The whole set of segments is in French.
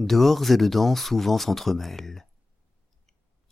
dehors et dedans souvent s'entremêlent.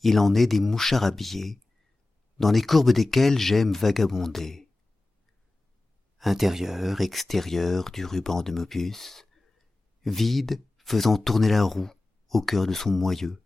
Il en est des mouchards habillés dans les courbes desquels j'aime vagabonder. Intérieur extérieur du ruban de möbius vide faisant tourner la roue au cœur de son moyeu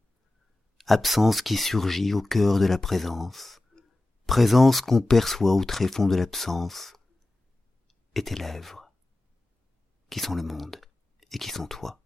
absence qui surgit au cœur de la présence présence qu'on perçoit au tréfonds de l'absence et tes lèvres qui sont le monde et qui sont toi.